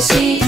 şey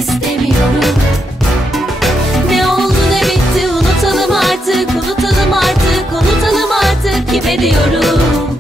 Ne oldu ne bitti unutalım artık unutalım artık unutalım artık kime diyorum?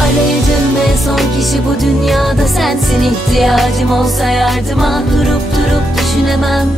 Arayacağım en son kişi bu dünyada sensin. İhtiyacım olsa yardıma Durup durup düşünemem.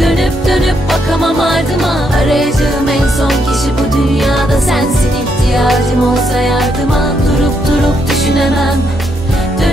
Dönüp dönüp bakamam ardıma. Arayacağım en son kişi bu dünyada sensin. İhtiyacım olsa yardıma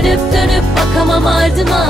Dönüp dönüp bakamam ardıma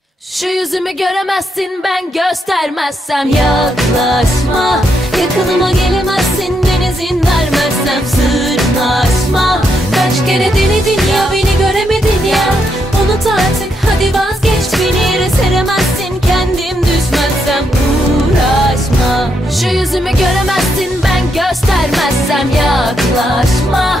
şu yüzümü göremezsin ben göstermezsem. Yaklaşma Yakınıma gelemezsin ben izin vermezsem. Sırnaşma Kaç kere denedin ya beni göremedin ya. Unut artık hadi vazgeç beni yere seremezsin Kendim düşmezsem uğraşma. Şu yüzümü göremezsin ben göstermezsem. Yaklaşma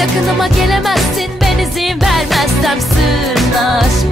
Yakınıma gelemezsin izin vermezsem sırnaşma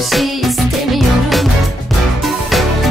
hiçbir şey istemiyorum.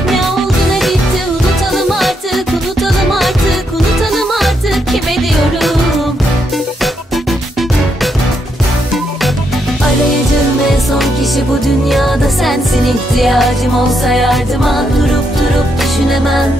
Ne oldu ne bitti unutalım artık unutalım artık unutalım artık kime diyorum? Arayacağım en son kişi bu dünyada sensin. İhtiyacım olsa yardıma Durup durup düşünemem.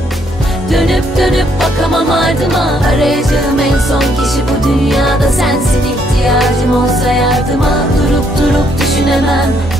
Dönüp dönüp bakamam ardıma. Arayacağım en son kişi bu dünyada sensin. İhtiyacım olsa yardıma Durup durup düşünemem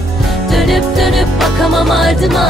Dönüp dönüp bakamam ardıma.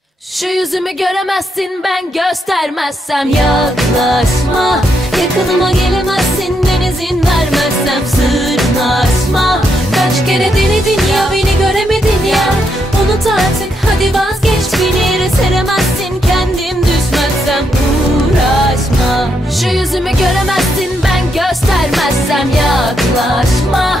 Şu yüzümü göremezsin ben göstermezsem. Yaklaşma Yakınıma gelemezsin ben izin vermezsem. Sırnaşma Kaç kere denedin ya beni göremedin ya. Unut artık hadi vazgeç beni yere seremezsin Kendim düşmezsem uğraşma Şu yüzümü göremezsin ben göstermezsem. Yaklaşma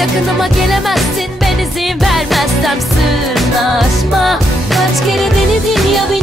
Yakınıma gelemezsin izin vermezsem sırnaşma. Kaç kere denedin ya beni